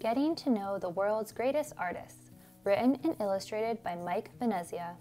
Getting to know the world's greatest artists, written and illustrated by Mike Venezia.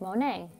Monet.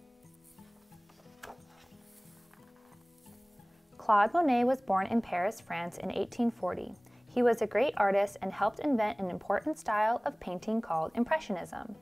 Claude Monet was born in Paris, France in 1840. He was a great artist and helped invent an important style of painting called Impressionism.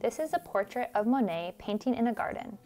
This is a portrait of Monet painting in a garden.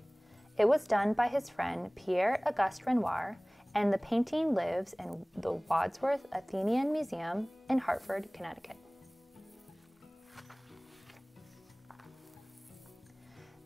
It was done by his friend Pierre Auguste Renoir, and the painting lives in the Wadsworth Atheneum Museum in Hartford, Connecticut.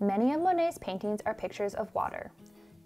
Many of Monet's paintings are pictures of water.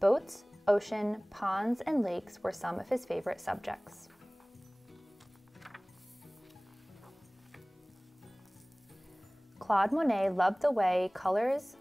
Boats, ocean, ponds, and lakes were some of his favorite subjects. Claude Monet loved the way colors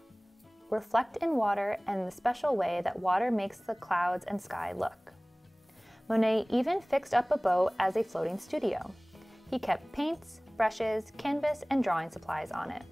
reflect in water and the special way that water makes the clouds and sky look. Monet even fixed up a boat as a floating studio. He kept paints, brushes, canvas, and drawing supplies on it.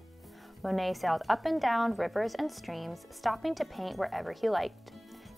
Monet sailed up and down rivers and streams, stopping to paint wherever he liked.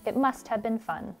It must have been fun.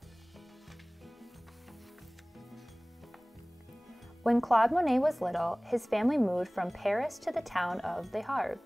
When Claude Monet was little, his family moved from Paris to the town of Le Havre,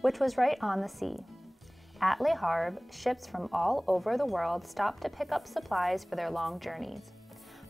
which was right on the sea. At Le Havre, ships from all over the world stopped to pick up supplies for their long journeys.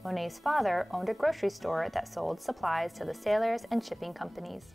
Monet's father owned a grocery store that sold supplies to the sailors and shipping companies.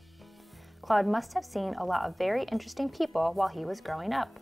Claude must have seen a lot of very interesting people while he was growing up.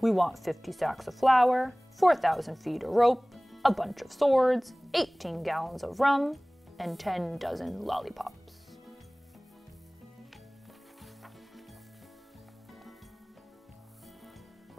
We want 50 sacks of flour, 4,000 feet of rope, a bunch of swords, 18 gallons of rum, and 10 dozen lollipops.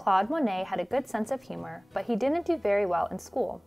Claude Monet had a good sense of humor, but he didn't do very well in school.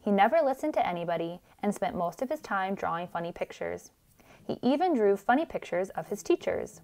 He never listened to anybody and spent most of his time drawing funny pictures. He even drew funny pictures of his teachers.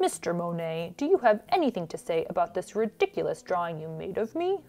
Mr. Monet, do you have anything to say about this ridiculous drawing you made of me?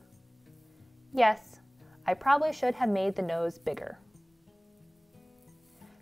Yes, I probably should have made the nose bigger.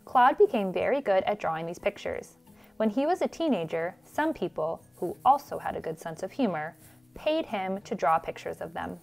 Claude became very good at drawing these pictures. When he was a teenager, some people, who also had a good sense of humor, paid him to draw pictures of them.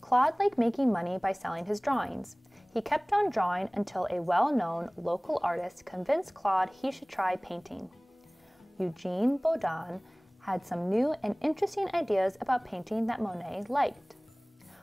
Claude liked making money by selling his drawings. He kept on drawing until a well-known local artist convinced Claude he should try painting. Eugene Boudin had some new and interesting ideas about painting that Monet liked.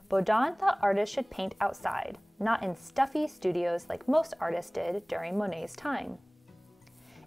Boudin thought artists should paint outside, not in stuffy studios like most artists did during Monet's time.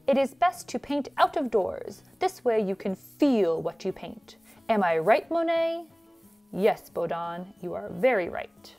It is best to paint out of doors. This way you can feel what you paint. Am I right, Monet? Yes, Boudin, you are very right.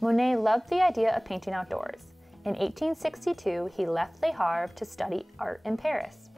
Monet loved the idea of painting outdoors. In 1862, he left Le Havre to study art in Paris.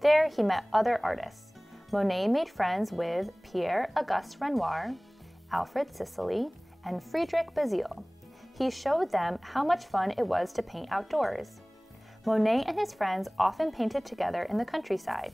There, he met other artists. Monet made friends with Pierre-Auguste Renoir, Alfred Sisley, and Frederic Bazille. He showed them how much fun it was to paint outdoors. Monet and his friends often painted together in the countryside.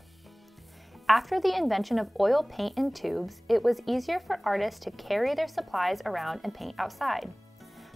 After the invention of oil paint in tubes, it was easier for artists to carry their supplies around and paint outside.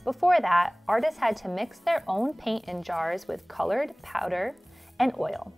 Before that, artists had to mix their own paint in jars with colored powder and oil.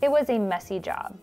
It was a messy job.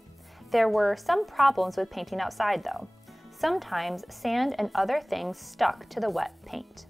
There were some problems with painting outside though. Sometimes sand and other things stuck to the wet paint.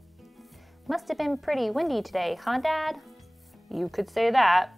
Must have been pretty windy today, huh Dad? You could say that.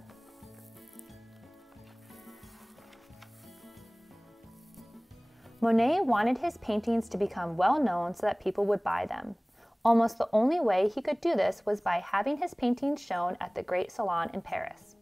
Monet wanted his paintings to become well known so that people would buy them. Almost the only way he could do this was by having his paintings shown at the Great Salon in Paris.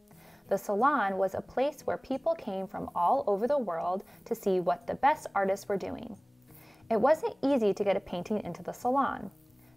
The Salon was a place where people came from all over the world to see what the best artists were doing. It wasn't easy to get a painting into the Salon.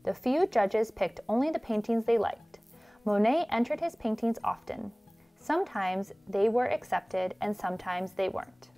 The few judges picked only the paintings they liked. Monet entered his paintings often. Sometimes they were accepted and sometimes they weren't.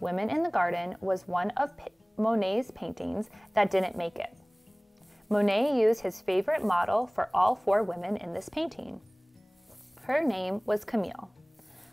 Women in the Garden was one of Monet's paintings that didn't make it. Monet used his favorite model for all four women in this painting. Her name was Camille.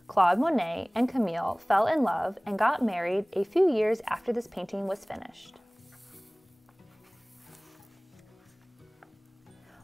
Claude Monet and Camille fell in love and got married a few years after this painting was finished.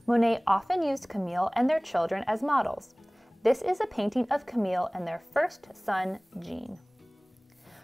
Monet often used Camille and their children as models. This is a painting of Camille and their first son, Jean.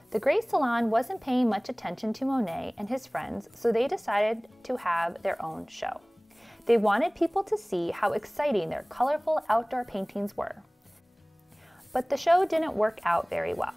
The Great Salon wasn't paying much attention to Monet and his friends, so they decided to have their own show. They wanted people to see how exciting their colorful outdoor paintings were. But the show didn't work out very well.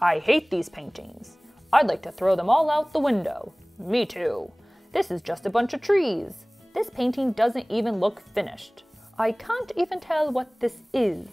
I hate these paintings. I'd like to throw them all out the window. Me too. This is just a bunch of trees. This painting doesn't even look finished. I can't even tell what this is.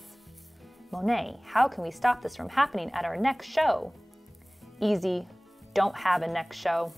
Monet, how can we stop this from happening at our next show? Easy. Don't have a next show.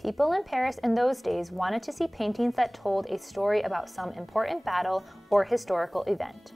People in Paris in those days wanted to see paintings that told a story about some important battle or historical event.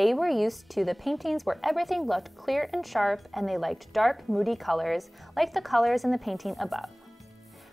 They were used to the paintings where everything looked clear and sharp, and they liked dark, moody colors, like the colors in the painting above.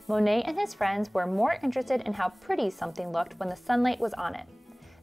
Monet and his friends were more interested in how pretty something looked when the sunlight was on it.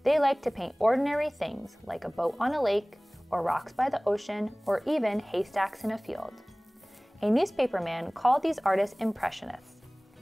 They liked to paint ordinary things, like a boat on a lake, or rocks by the ocean, or even haystacks in a field. A newspaperman called these artists Impressionists.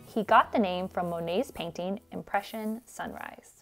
He got the name from Monet's painting, Impression Sunrise.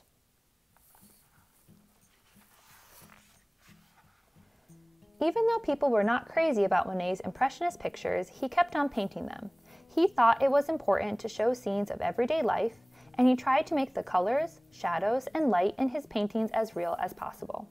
Even though people were not crazy about Monet's Impressionist pictures, he kept on painting them. He thought it was important to show scenes of everyday life, and he tried to make the colors, shadows, and light in his paintings as real as possible.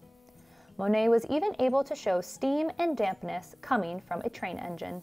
Monet was even able to show steam and dampness coming from a train engine.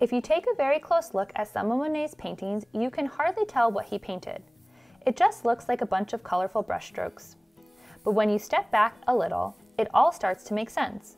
If you take a very close look at some of Monet's paintings, you can hardly tell what he painted. It just looks like a bunch of colorful brushstrokes. But when you step back a little, it all starts to make sense.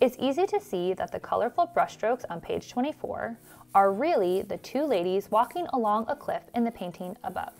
It's easy to see that the colorful brushstrokes on page 24 are really the two ladies walking along a cliff in the painting above.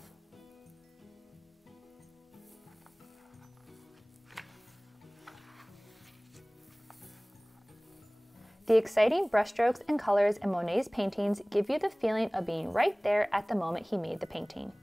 The exciting brushstrokes and colors in Monet's paintings give you the feeling of being right there at the moment he made the painting.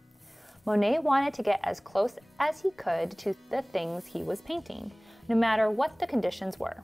Monet wanted to get as close as he could to the things he was painting, no matter what the conditions were.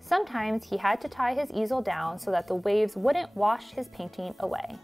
Sometimes he had to tie his easel down so that the waves wouldn't wash his painting away.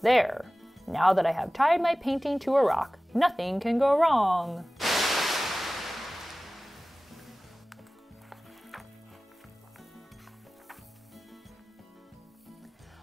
There, now that I have tied my painting to a rock, nothing can go wrong.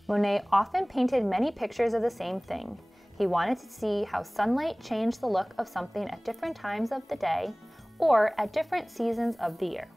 Monet often painted many pictures of the same thing, he wanted to see how sunlight changed the look of something at different times of the day or at different seasons of the year.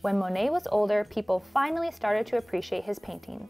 When Monet was older, people finally started to appreciate his paintings.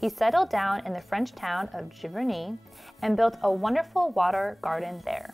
He settled down in the French town of Giverny and built a wonderful water garden there.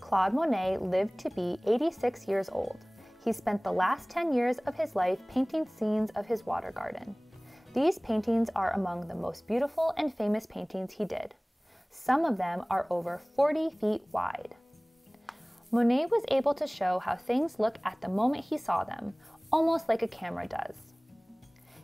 Claude Monet lived to be 86 years old. He spent the last 10 years of his life painting scenes of his water garden. These paintings are among the most beautiful and famous paintings he did. Some of them are over 40 feet wide. Monet was able to show how things look at the moment he saw them, almost like a camera does.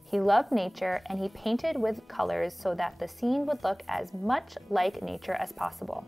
He loved nature and he painted with colors so that the scene would look as much like nature as possible.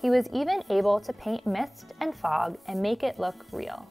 He was even able to paint mist and fog and make it look real.